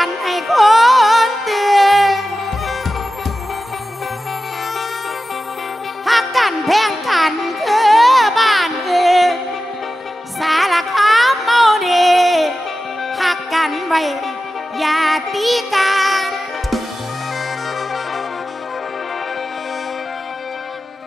ันให้คนเตหักกันแพงกันคือบ้านเออสารคามเมาดีหักกันไว้อย่าตีกัน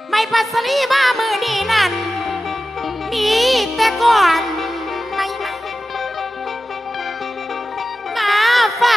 ไม่ปัสลีมามือนี่นั่นมีแต่ก่อน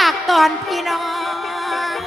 ากตอนพี่น้อง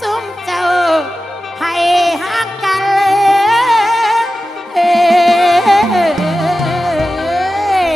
สุมเจ้าให้ฮักกันเอ้ย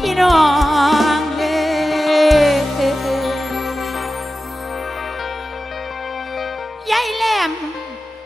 พี่น้องเอยายแหลม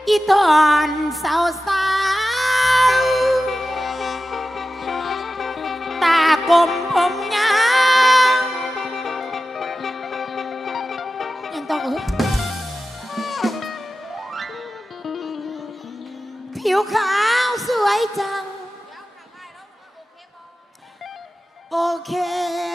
อีตอนสาวสาวตากลมผม ผิวขาวสวยจัง โอเค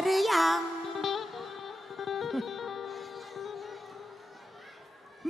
หรือยัง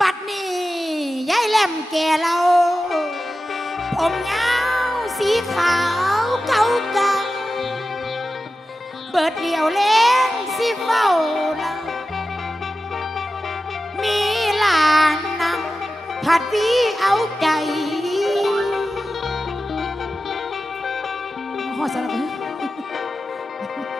บัดนี้ยายแหลมแก่เรา ผมยาวสีขาวเก่ากัง เบิดเดียวเล่นสิเฝ้าลังมีหลานนำผัดวีเอาใจ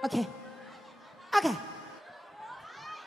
โอเคโอเค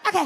โอเค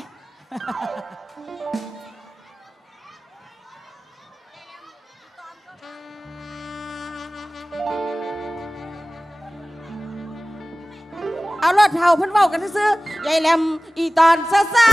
เอารถเท่าเพิ่นเว้ากันซื่อๆยายแหลมอีตอนซาซา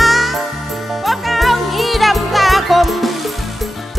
พวกเขาอีดำตาคม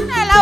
น่าเรา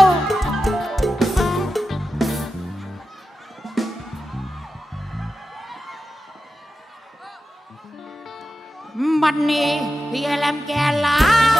บัดนี้เฮียแลมแก่แล้ว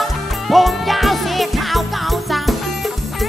ผมยาวสีขาวเก่าจัง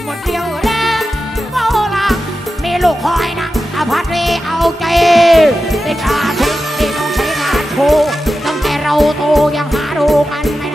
หมดเดียวแรงเฝ้าลังมีลูกคอยนะอภัทรีเอาใจได้กาใช้ที่ต้องใช้งานโชว์ตั้งแต่เราโตยังหาดูกันไม่ได้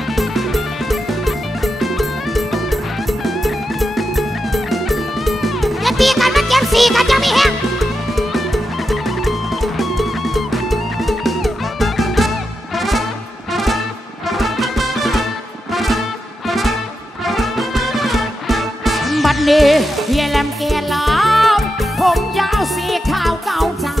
นี้เฮียแลมเกลแล้วผมยาวสีขาวเก่าจัง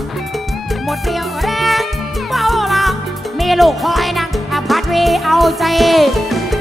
หมดเดียวแรงเบาลังมีลูกคอยนังอภัทวีเอาใจ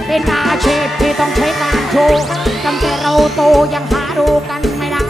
เป็นอาชีพที่ต้องใช้การโชว์ตั้งแต่เราโตยังหาดูกันไม่ได้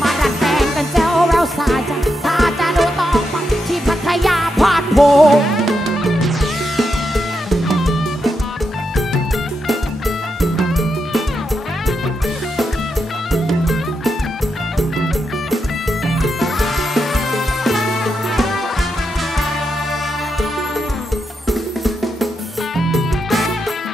มาดัดแปลงกันเจ้าเราสาจ้าจะดูต่อไปที่พัทยาพาดโพ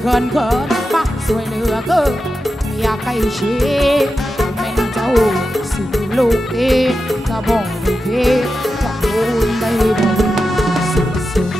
เคินเคินปักสวยเหลือเกินอยากไกล้ชิดเป็นเจ้าสิลูกตีถ้ะบ่งเทีจะดูได้บ่สุดสุด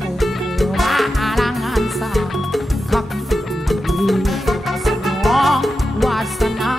คงเดียวมาลางานสาขับดีสนองวาสนา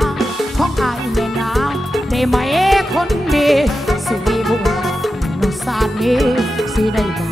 ของอายแม่น้ำได้ไหมคนดีสิบุญนุสานนี้สิได้บ่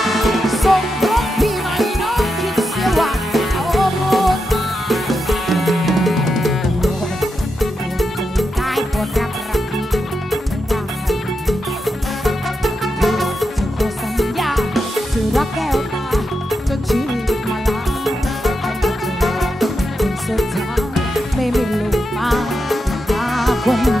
光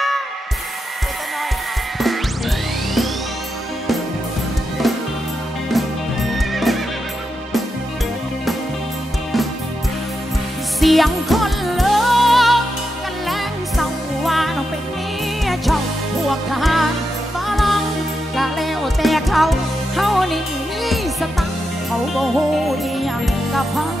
บ่ฮู้อีหยังกับพัง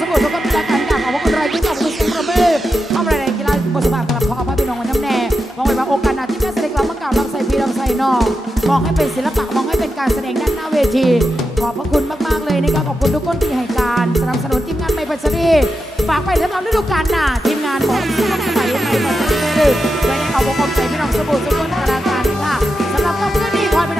กำลังใจพี่น้องสมุทรทุกคนและกันอยากขอบพระคุณรายยิ้มขอบคุณเสียงประมือเข้ามารายการกีฬาบทสบายกลับขออภัยพี่น้องวันน้ำแน่มองไว้ว่าโอกาสหน้าที่แม่แสดงเราเมื่อเก่าเราใส่พีเราใส่นอกมองให้เป็นศิลปะมองให้เป็นการแสดงด้านหน้าเวที ขอบพระคุณมากๆเลยนะคะขอบคุณทุกคนที่ให้การสนับสนุนทีมงานไม่ปัสรีฝากไปสำหรับฤดูกาลหน้าทีมงานของสมัยไม่ปัสรีไว้ในเอาวงกลมใจพี่น้องสมุ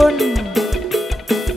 คุณ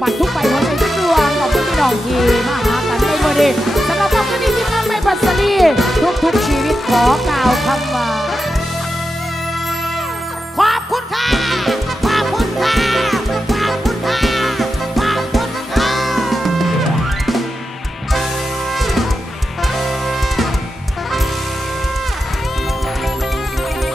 บัตรทุกใบหัวใจทุกดวงขอบคุณพี่น้องที่มาหากันในวันนี้สำหรับพวกนี้ที่งานไม่ปัสสีทุกทุกชีวิตขอกล่าวคำว่า